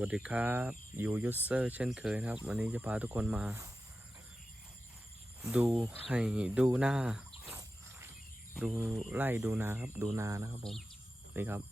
วัสดีครับยูยูเซอร์เช่นเคยนะครับ วันนี้จะพาทุกคนมา ดูให้ดูหน้า ดูไล่ดูนาครับ ดูนานะครับผม นี่ครับ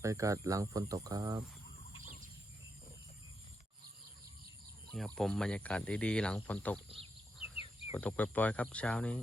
ไปกัดหลังฝนตกครับนี่ครับผมบรรยากาศดีๆ หลังฝนตกฝนตกปล่อยๆครับเช้านี้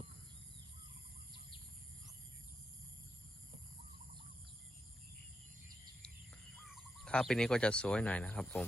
ข้าวปีนี้ก็จะสวยหน่อยนะครับ ผม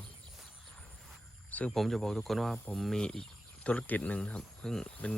ซึ่งผมจะบอกทุกคนว่าผมมีอีกธุรกิจหนึ่งครับซึ่งเป็น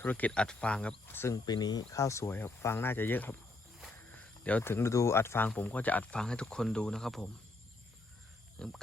ธุรกิจอัดฟางครับ ซึ่งปีนี้ข้าวสวยครับฟางน่าจะเยอะครับ เดี๋ยวถึงฤดูอัดฟางผมก็จะอัดฟางให้ทุกคนดูนะครับผม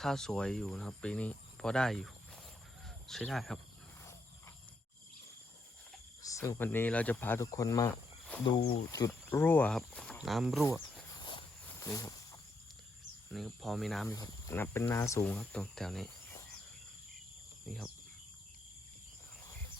ข้าวสวยอยู่นะครับ ปีนี้พอได้อยู่ใช้ได้ครับ ซึ่งวันนี้เราจะพาทุกคนมาดูจุดรั่วครับ น้ำรั่ว นี่พอมีน้ำอยู่ครับนับเป็นนาสูงครับตรงแถวนี้ นี่ครับ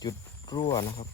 จุดรั่วนะครับ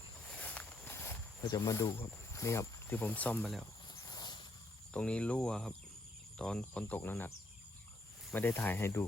เราจะมาดูครับ นี่ครับที่ผมซ่อมไปแล้ว ตรงนี้รั่วครับ ตอนฝนตกหนักๆไม่ได้ถ่ายให้ดู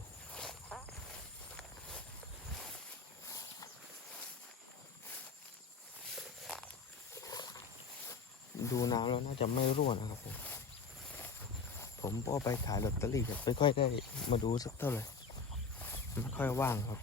ดูน้ำแล้วน่าจะไม่รั่วนะครับผม ผมก็ไปขายลอตเตอรี่ครับไม่ค่อยได้มาดูสักเท่าไหร่ไม่ค่อยว่างครับ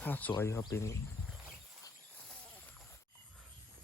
ค่าสวยครับปีนี้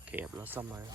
เก็บแล้วซ่อมเลย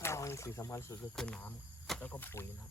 ข้าวสิ่งสำคัญสุดก็คือน้ำแล้วก็ปุ๋ยนะ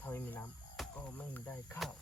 ถ้าไม่มีน้ำก็ไม่ได้ข้าว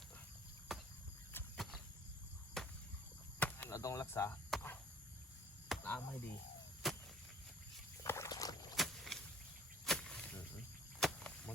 เราต้องรักษาน้ำให้ดี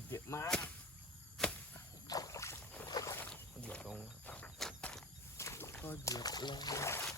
หมดเยอะมากเหยียบลง ก็เหยียบลง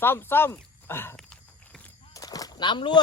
ซ่อมซ่อมน้ำรั่ว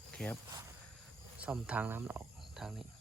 โอเคครับ ซ่อมทางน้ำออกทางนี้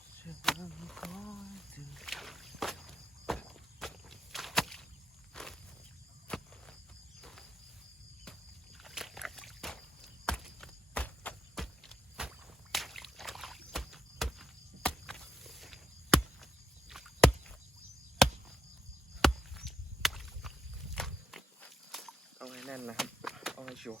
เอาให้แน่นนะครับ เอาให้ชัวร์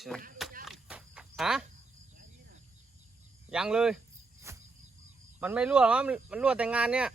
ใช่ฮะยังเลย มันไม่รั่วมั้มันมันรั่วแต่งานเนี้ย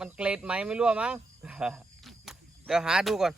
มันเกรดไหมไม่รั่วมั้ง เดี๋ยวหาดูก่อน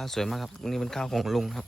ข้าวสวยมากครับนี่เป็นข้าวของลุงครับ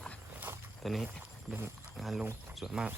ตัวนี้เป็นงานลุงสวยมาก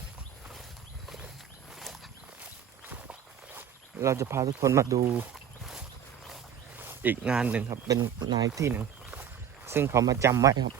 เราจะพาทุกคนมาดูอีกงานหนึ่งครับ เป็นนายที่หนึ่งซึ่งเขามาจำไว้ครับ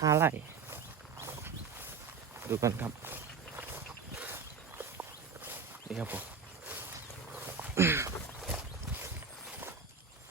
ห้าไร่ดูกันครับ นี่ครับผม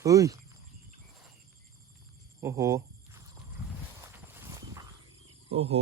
เฮ้ย อ้โห โอ้โห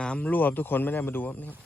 น้ำรั่วครับทุกคนไม่ได้มาดูครับนี่ครับ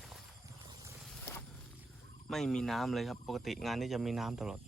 ไม่มีน้ำเลยครับ ปกติงานนี้จะมีน้ำตลอด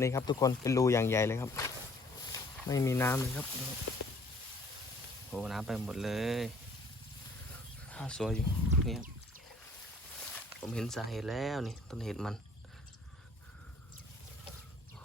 นี่ครับทุกคนเป็นรูอย่างใหญ่เลยครับ ไม่มีน้ำเลยครับโอ้น้ำไปหมดเลยข้าสวยอยู่นี่ครับ ผมเห็นสาเหตุแล้วนี่ต้นเหตุมัน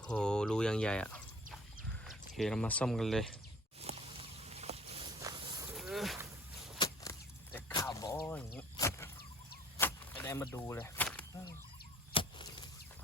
โหรูย่างใหญ่อะ่ะเคเรามาซ่อมกันเลยแต่ข่าวบออย่างนี้ไม่ได้มาดูเลย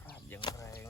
พลาดอย่างแรง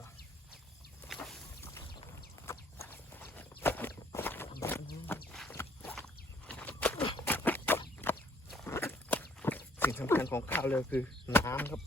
สิ่งสำคัญของข้าวเลยคือน้ำครับ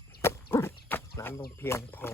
น้ำต้องเพียงพอ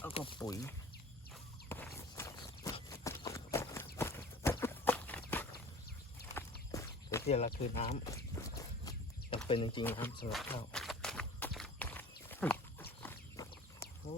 แล้วก็ปุ๋ยแต่ที่เรคือน้ำจำเป็นจริงๆน้ำสำหรับข้าวโอ้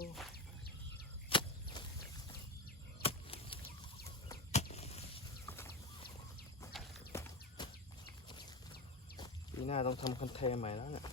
ปีหน้า ต้องทำคอนเทนใหม่แล้วเนี่ย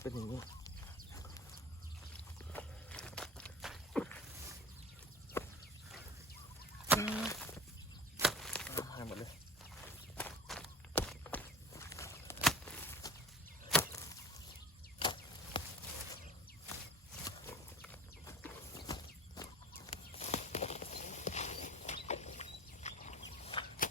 เป็นอย่างนี้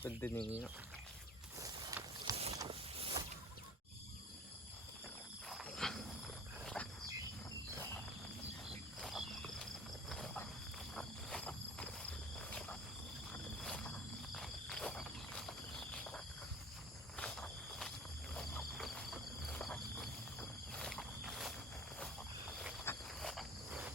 เป็นดินอย่างนี้เนาะ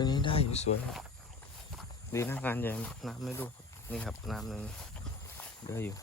ครับเป็นนี้ได้อยู่สวยดีนะงานใหญ่น้ำไม่รั่วนี่ครับน้ำหนึ่งเดืออยู่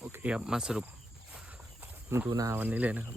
โอเคครับ มาสรุปมาดูนาวันนี้เลยนะครับ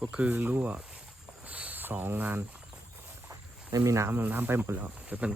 ก็คือรั่วสองงาน ไม่มีน้ำน้ำไปหมดแล้วจะเป็น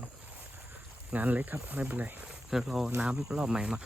งานเล็กครับไม่เป็นไรเดี๋ยวรอน้ำรอบใหม่มา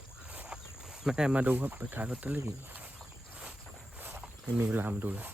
ไม่ได้มาดูครับไปขายลอตเตอรี่ไม่มีเวลามาดูเลย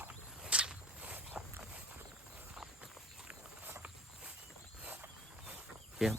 เคครับ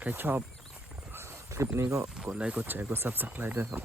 ใครชอบคลิปนี้ก็กดไลค์กดแชร์กดซับสไครต์ด้วยครับ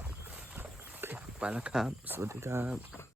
ไปแล้วครับ สวัสดีครับ